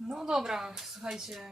No dobra, słuchajcie.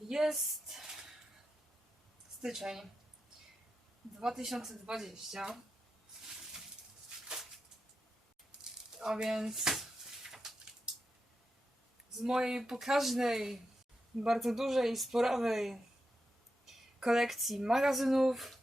Jest styczeń 2020. A więc z mojej pokaźnej, bardzo dużej, sporawej kolekcji magazynów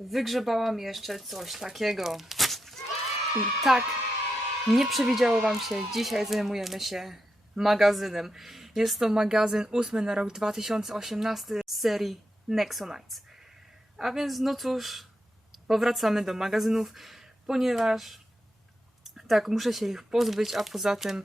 wygrzebałam jeszcze coś takiego. I tak, nie przewidziało Wam się, dzisiaj zajmujemy się magazynem. Jest to magazyn ósmy na rok 2018 z serii Nexonites. A więc, no cóż, powracamy do magazynów, ponieważ tak, muszę się ich pozbyć, a poza tym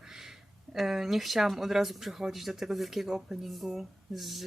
e, nie chciałam od razu przechodzić do tego wielkiego openingu z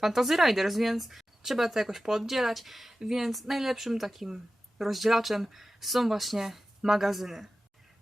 Fantasy Riders, więc trzeba to jakoś pooddzielać, więc najlepszym takim rozdzielaczem są właśnie magazyny.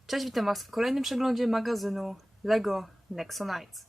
Cześć, witam Was w kolejnym przeglądzie magazynu LEGO Nexonites.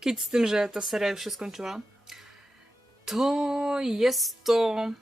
Kit z tym, że ta seria już się skończyła. To jest to.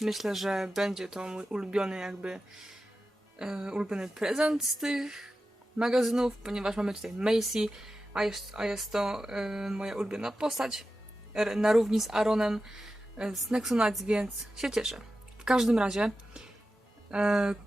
Myślę, że będzie to mój ulubiony, jakby. E, ulubiony prezent z tych magazynów, ponieważ mamy tutaj Macy, a jest, a jest to e, moja ulubiona postać r- na równi z Aaronem e, z Nexonites, więc się cieszę. W każdym razie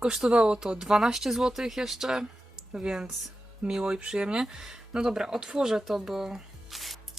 kosztowało to 12 zł jeszcze, więc miło i przyjemnie. No dobra, otworzę to, bo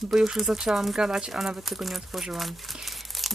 bo już zaczęłam gadać, a nawet tego nie otworzyłam.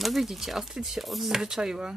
No widzicie, Astrid się odzwyczaiła.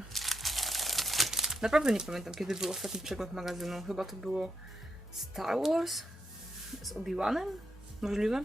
Naprawdę nie pamiętam, kiedy był ostatni przegląd magazynu. Chyba to było Star Wars? Z Obi-Wanem? Możliwe?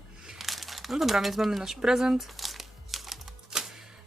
No dobra, więc mamy nasz prezent.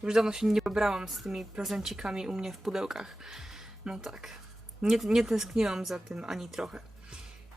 Już dawno się nie pobrałam z tymi prezencikami u mnie w pudełkach. No tak. Nie, nie tęskniłam za tym ani trochę.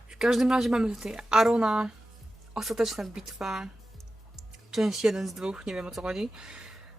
W każdym razie mamy tutaj Arona. Ostateczna bitwa część 1 z dwóch, nie wiem o co chodzi.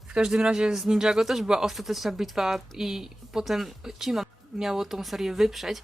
W każdym razie z Ninjago też była ostateczna bitwa i potem Chima miało tą serię wyprzeć,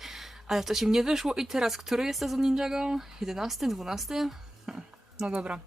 ale to się nie wyszło i teraz, który jest sezon Ninjago? 11? 12? Hm, No dobra.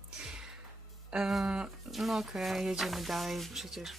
Eee, no okej, jedziemy dalej przecież.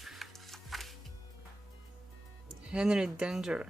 Henry Danger.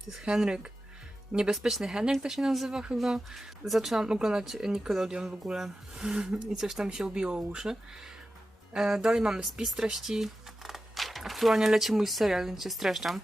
To jest Henryk. Niebezpieczny Henryk to się nazywa chyba. Zaczęłam oglądać Nickelodeon w ogóle i coś tam się ubiło uszy. E, dalej mamy spis treści. Aktualnie leci mój serial, więc się streszczam.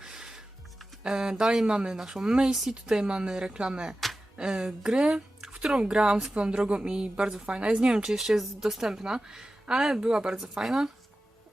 E, dalej mamy naszą Macy, tutaj mamy reklamę e, gry, w którą grałam swoją drogą i bardzo fajna jest. Nie wiem, czy jeszcze jest dostępna, ale była bardzo fajna.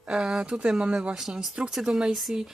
E, tutaj mamy właśnie instrukcję do Macy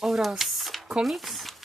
oraz komiks.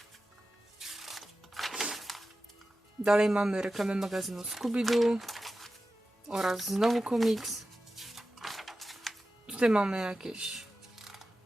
Dalej mamy reklamę magazynu Scooby-Doo oraz znowu komiks. Tutaj mamy jakieś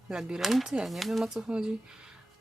labirynty, ja nie wiem o co chodzi.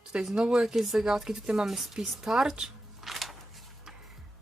Tutaj znowu jakieś zagadki, tutaj mamy spis tarcz.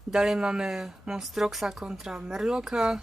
Dalej mamy Monstroxa kontra Merloka.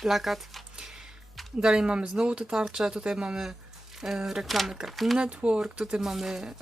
Plakat. Dalej mamy znowu te tarcze, tutaj mamy e, reklamę Cartoon Network, tutaj mamy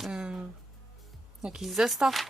jakiś zestaw.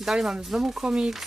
Dalej mamy znowu komiks.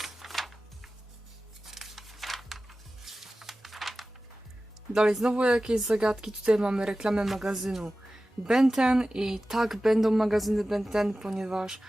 Dalej znowu jakieś zagadki. Tutaj mamy reklamę magazynu Benten i tak będą magazyny Benten, ponieważ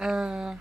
e,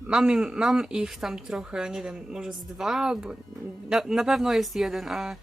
mam, im, mam ich tam trochę, nie wiem, może z dwa, bo na, na pewno jest jeden, a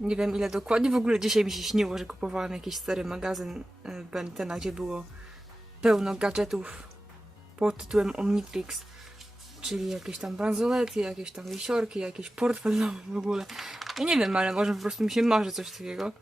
nie wiem ile dokładnie. W ogóle dzisiaj mi się śniło, że kupowałam jakiś stary magazyn e, Bentena, gdzie było pełno gadżetów pod tytułem Omnitrix, czyli jakieś tam bransolety, jakieś tam wisiorki, jakiś portfel nowy w ogóle. Ja nie wiem, ale może po prostu mi się marzy coś takiego.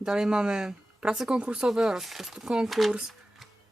Dalej mamy prace konkursowe oraz po prostu konkurs,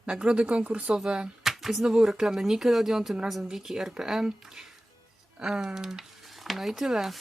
nagrody konkursowe i znowu reklamy Nickelodeon, tym razem Wiki RPM. Em, No i tyle.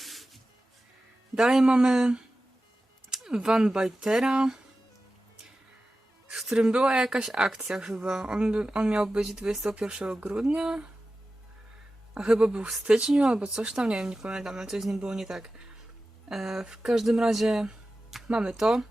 Dalej mamy Van Bitera, z którym była jakaś akcja chyba. On, on miał być 21 grudnia, a chyba był w styczniu albo coś tam, nie wiem, nie pamiętam, ale coś z nim było nie tak. E, w każdym razie mamy to.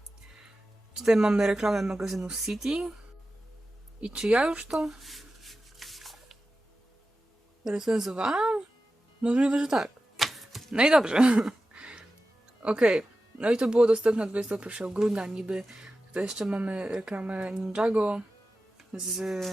Tutaj mamy reklamę magazynu City. I czy ja już to recenzowałam? Możliwe, że tak. No i dobrze. Okej. No i to było dostępne 21 grudnia niby. Tutaj jeszcze mamy reklamę Ninjago z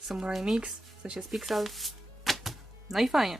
Samurai Mix, w sensie z Pixel. No i fajnie.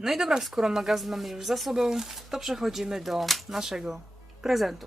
No i dobra, skoro magazyn mamy już za sobą, to przechodzimy do naszego prezentu.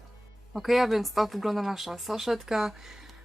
Ok, a więc tak wygląda nasza saszetka.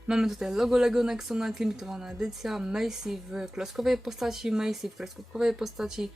Mamy tutaj logo Lego Nexonite, limitowana edycja, Macy w kloskowej postaci, Macy w kreskówkowej postaci.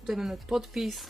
Tutaj mamy podpis.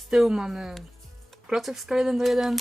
Z tyłu mamy klocek w skali 1 do 1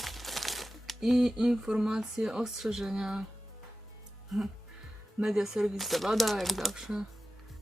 i informacje, ostrzeżenia. Media Service Zawada, jak zawsze.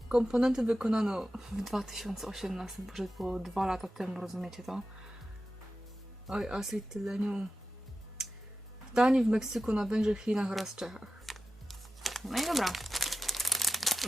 Komponenty wykonano w 2018, może było 2 lata temu, rozumiecie to? Oj, acid tylenium. W Danii, w Meksyku, na Węgrzech, Chinach oraz Czechach. No i dobra.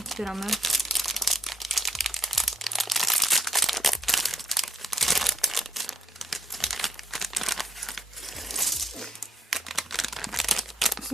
Otwieramy.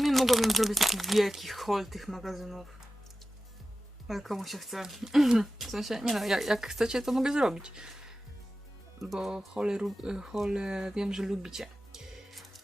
Sumie mogłabym zrobić taki wielki haul tych magazynów. Ale komu się chce. W sensie, nie no, jak, jak chcecie, to mogę zrobić. Bo hole, hole wiem, że lubicie.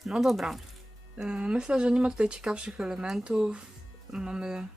No dobra. Yy, Myślę, że nie ma tutaj ciekawszych elementów. Mamy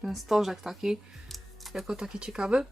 ten stożek taki, jako taki ciekawy.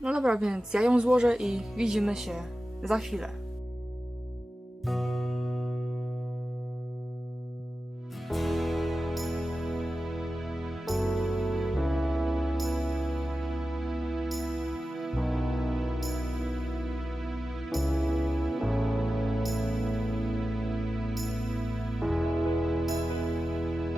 No dobra, więc ja ją złożę i widzimy się za chwilę.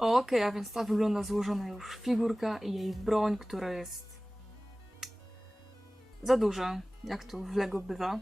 Okej, a więc tak wygląda złożona już figurka i jej broń, która jest za duża, jak to w Lego bywa.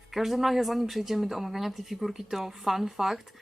W każdym razie, zanim przejdziemy do omawiania tej figurki, to fun fact.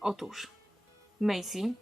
Otóż Macy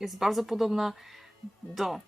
jest bardzo podobna do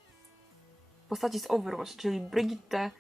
postaci z Overwatch, czyli Brigitte.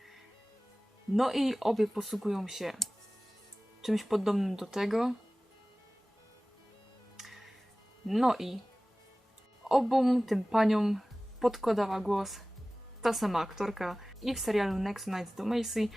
No i obie posługują się czymś podobnym do tego. No i Obu tym paniom podkładała głos ta sama aktorka i w serialu Next Nights do Macy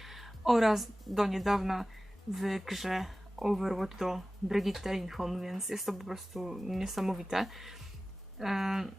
oraz do niedawna w grze Overwatch do Brigitte Lindholm, więc jest to po prostu niesamowite. Em,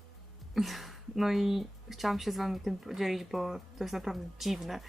No i chciałam się z wami tym podzielić, bo to jest naprawdę dziwne.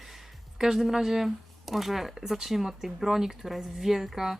W każdym razie może zacznijmy od tej broni, która jest wielka,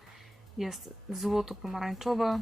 jest złoto-pomarańczowa,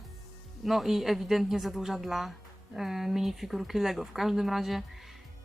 no i ewidentnie za duża dla e, minifigurki Lego. W każdym razie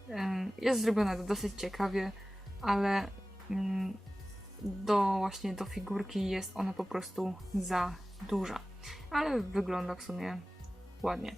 e, jest zrobiona to dosyć ciekawie, ale mm, do właśnie do figurki jest ona po prostu za duża. Ale wygląda w sumie ładnie.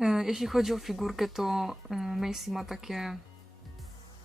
E, Jeśli chodzi o figurkę, to e, Macy ma takie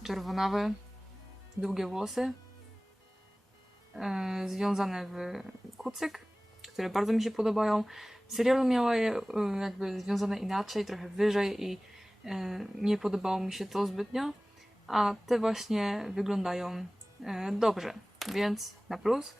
czerwonawe, długie włosy, e, związane w kucyk, które bardzo mi się podobają. W serialu miała je e, jakby związane inaczej, trochę wyżej i e, nie podobało mi się to zbytnio, a te właśnie wyglądają e, dobrze, więc na plus.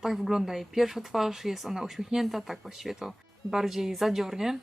Tak wygląda jej pierwsza twarz, jest ona uśmiechnięta, tak właściwie to bardziej zadziornie.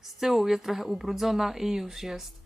Z tyłu jest trochę ubrudzona i już jest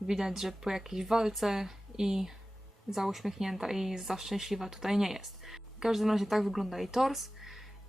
widać, że po jakiejś walce i za uśmiechnięta i za szczęśliwa tutaj nie jest. W każdym razie tak wygląda jej tors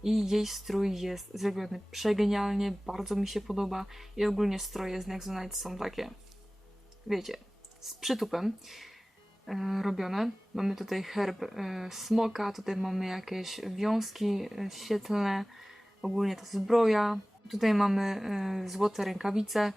i jej strój jest zrobiony przegenialnie, bardzo mi się podoba i ogólnie stroje z Nexonite są takie, wiecie, z przytupem e, robione. Mamy tutaj herb e, smoka, tutaj mamy jakieś wiązki e, świetlne, ogólnie to zbroja. Tutaj mamy złote rękawice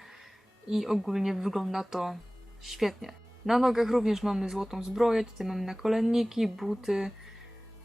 i ogólnie wygląda to świetnie. Na nogach również mamy złotą zbroję, tutaj mamy nakolenniki, buty.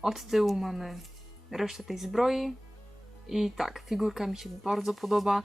Od tyłu mamy resztę tej zbroi. I tak, figurka mi się bardzo podoba.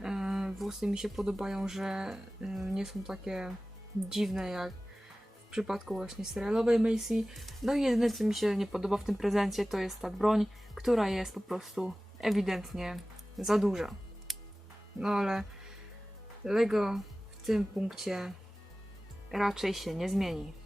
E, Włosy mi się podobają, że e, nie są takie dziwne jak w przypadku właśnie serialowej Macy. No i jedyne co mi się nie podoba w tym prezencie to jest ta broń, która jest po prostu ewidentnie za duża. No ale Lego w tym punkcie raczej się nie zmieni.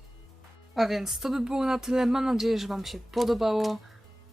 A więc to by było na tyle. Mam nadzieję, że Wam się podobało.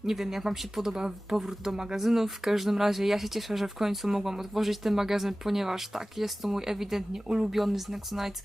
Nie wiem, jak Wam się podoba powrót do magazynów. W każdym razie ja się cieszę, że w końcu mogłam otworzyć ten magazyn, ponieważ tak, jest to mój ewidentnie ulubiony z Next Nights.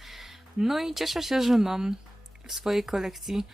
No i cieszę się, że mam w swojej kolekcji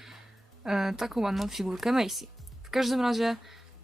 e, taką ładną figurkę Macy. W każdym razie,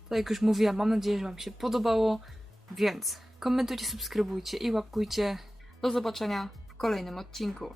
tak jak już mówiłam, mam nadzieję, że Wam się podobało, więc komentujcie, subskrybujcie i łapkujcie. Do zobaczenia w kolejnym odcinku.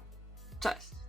Cześć!